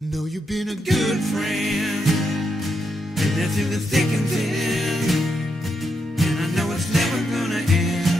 Know you've been a good friend, and that's in the thick and thin.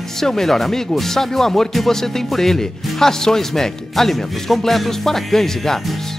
Seu melhor amigo sabe o amor que você tem por ele. Rações Mac, alimentos completos para cães e gatos.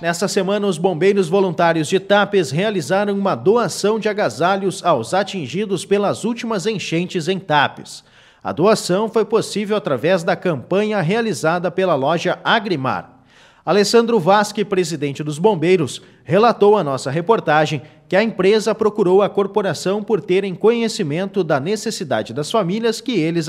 Nesta semana, os bombeiros voluntários de Tapes realizaram uma doação de agasalhos aos atingidos pelas últimas enchentes em Tapes. A doação foi possível através da campanha realizada pela loja Agrimar. Alessandro Vasque, presidente dos bombeiros, relatou à nossa reportagem que a empresa procurou a corporação por terem conhecimento da necessidade das famílias que eles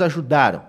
ajudaram.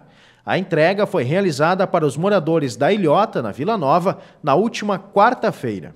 A entrega foi realizada para os moradores da Ilhota, na Vila Nova, na última quarta-feira.